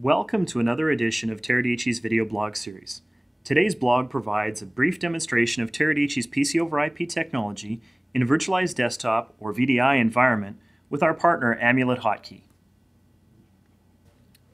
Welcome to another edition of Teradici's video blog series. Today's blog provides a brief demonstration of Teradici's PC over IP technology in a virtualized desktop or VDI environment with our partner Amulet Hotkey.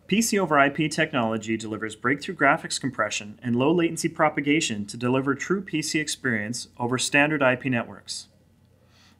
PC over IP technology delivers breakthrough graphics compression and low latency propagation to deliver true PC experience over standard IP networks.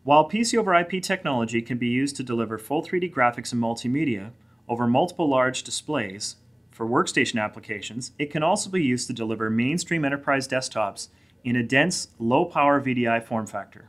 While PC over IP technology can be used to deliver full 3D graphics and multimedia over multiple large displays for workstation applications, it can also be used to deliver mainstream enterprise desktops in a dense, low power VDI form factor.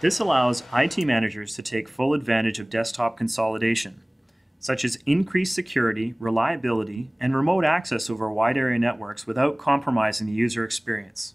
This allows IT managers to take full advantage of desktop consolidation, such as increased security, reliability, and remote access over wide area networks without compromising the user experience.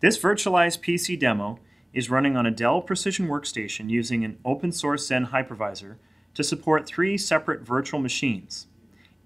This virtualized PC demo is running on a Dell Precision Workstation using an open source Xen hypervisor to support three separate virtual machines.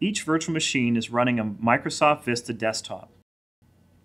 Each virtual machine is running a Microsoft Vista desktop.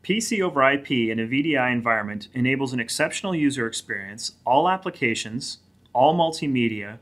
PC over IP in a VDI environment enables an exceptional user experience, all applications, all multimedia,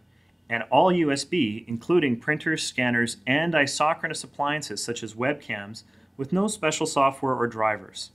and all USB, including printers, scanners, and isochronous appliances such as webcams, with no special software or drivers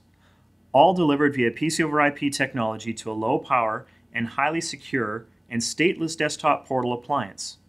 all delivered via PC over IP technology to a low power and highly secure and stateless desktop portal appliance.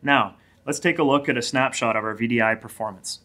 Now, let's take a look at a snapshot of our VDI performance.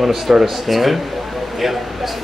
Want to start a scan? Yeah. So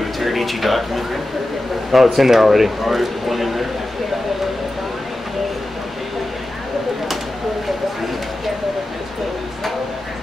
a Teradici document here? Oh, it's in there already. Oh, already one in there?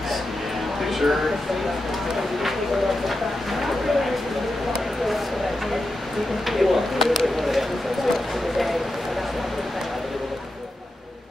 Scan picture.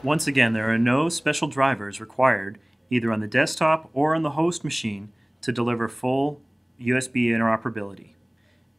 Once again, there are no special drivers required either on the desktop or on the host machine to deliver full USB interoperability.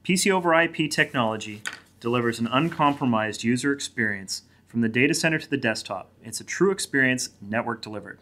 PC over IP technology delivers an uncompromised user experience from the data center to the desktop. It's a true experience network delivered.